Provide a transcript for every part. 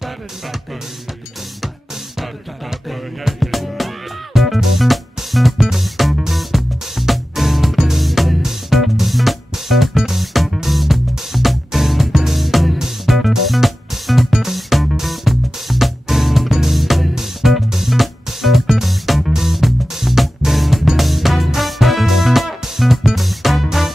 Ba-da-da-da.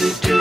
do do.